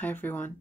Hi everyone.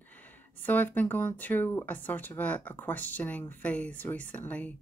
So I've been going through a sort of a, a questioning phase recently,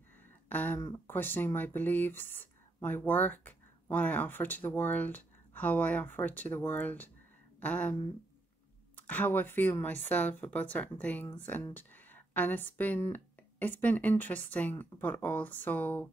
um, questioning my beliefs, my work, what I offer to the world, how I offer it to the world, um, how I feel myself about certain things, and and it's been it's been interesting, but also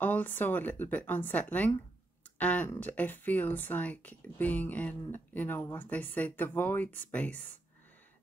also a little bit unsettling and it feels like being in you know what they say the void space.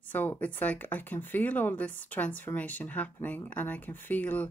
So it's like i can feel all this transformation happening and i can feel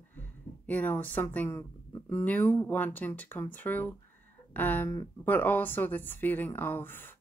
you know something new wanting to come through. Um but also this feeling of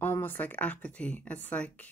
almost like apathy. It's like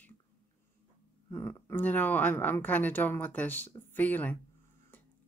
you know i'm i'm kind of done with this feeling.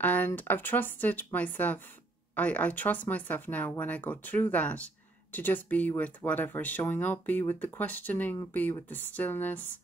And i've trusted myself I, I trust myself now when I go through that to just be with whatever is showing up, be with the questioning, be with the stillness,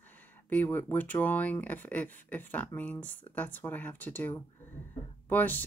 be with withdrawing if, if, if that means that's what I have to do. But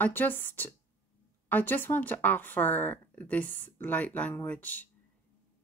I just I just want to offer this light language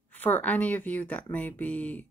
for any of you that may be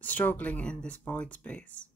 struggling in this void space.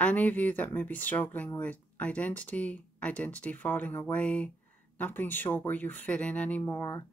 Any of you that may be struggling with identity, identity falling away, not being sure where you fit in anymore,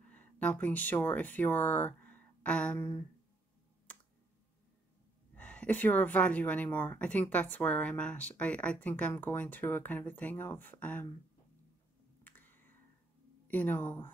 not being sure if you're um, if you're a value anymore. I think that's where I'm at. I, I think I'm going through a kind of a thing of um, you know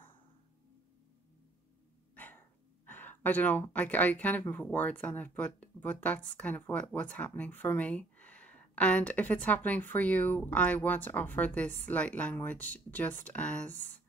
I don't know. I, I can't even put words on it, but but that's kind of what, what's happening for me. And if it's happening for you, I want to offer this light language just as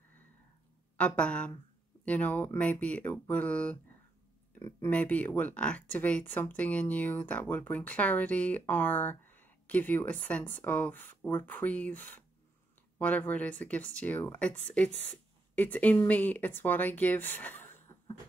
a balm. You know, maybe it will maybe it will activate something in you that will bring clarity or give you a sense of reprieve. Whatever it is it gives to you. It's it's it's in me. It's what i give.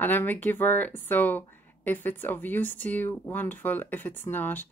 And i'm a giver. So if it's of use to you wonderful. If it's not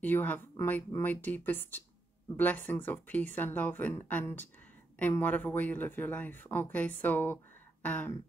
you have my my deepest blessings of peace and love and and in whatever way you live your life okay so um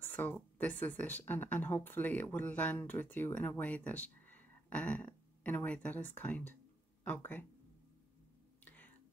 so this is it and and hopefully it will land with you in a way that uh in a way that is kind okay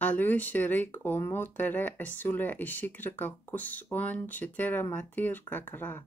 Alu shirik o motere esule ishikra ka kuson chitera matir kakara.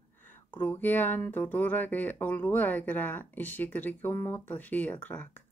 Grugian dodora ge olua gra ishikrik o motoria krak.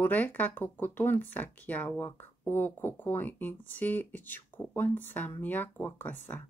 Ureka kukutunsa kiawak uo kuku inchi ich kuonsa miakwakasa.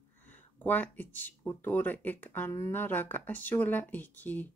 Kwa ich uture ek annaraka ashula iki.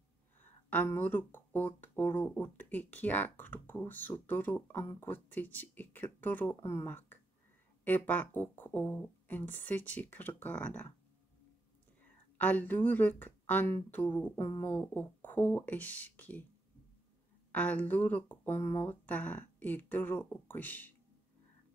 Amuruk ot oru ut ikia kruku suturu onkotich ikituru ummak. Eba uk o ensichi kirkada. aluruk anturu umo o ko eski. a luruk o mota i duru ukush.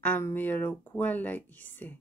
A mi rukua ise.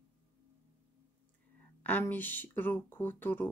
A mi shiru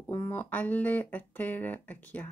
umo alle a akia.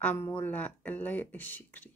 Amola kia. Ele e shikri.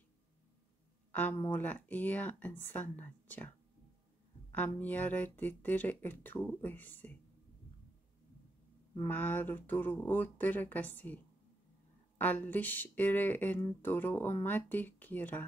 A ia an sana cha. etu ese. Maru turu o o tere kasi. alish ere en toro omati kira.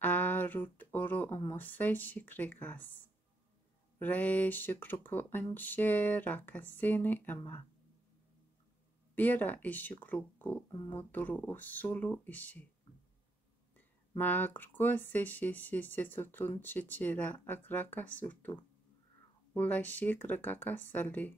Arut oro omoseshi kregas. Reș shukroko anche rakasene ama. Bira ishukruku umotoro osulu ishi. Ma kruko se shi shi se sotun chichira akraka sutu. Ulashi krakaka sali.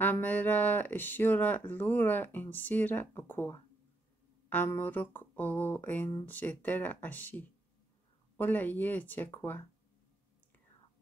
Amera shura lura insira okua. Amuruk o en cetera ashi. Ola ye chekwa.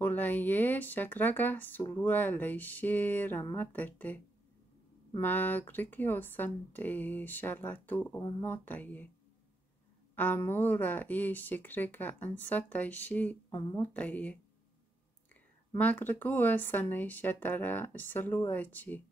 Ola ye shakraga sulua leishe ramatete. Ma grikio sante shalatu o motaye. Amura i shikreka ansata ishi o motaye. Magrukua sane shatara saluachi.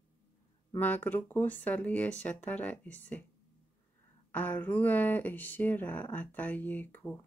Magruku salie shatara ise. Arua eshira atayeku.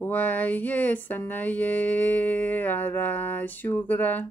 Waye sanaye ara shugra.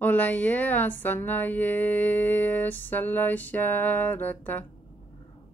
Olaye asanaye salasharata.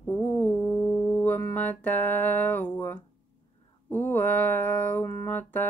Uamata وأمتاه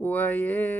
وينسلاس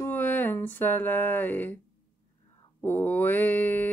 وينسلاي وينسلاي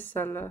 سلا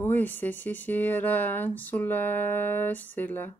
ويسسيران سلاسلا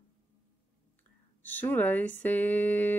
سلايسيران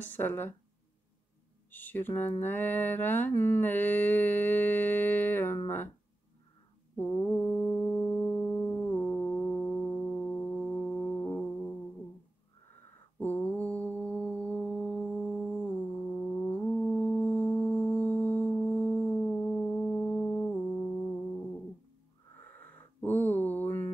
sala. sur ma.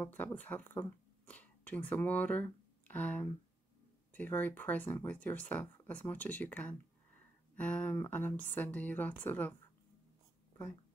Hope that was helpful. Drink some water. Um, be very present with yourself as much as you can. Um, and I'm sending you lots of love. Bye.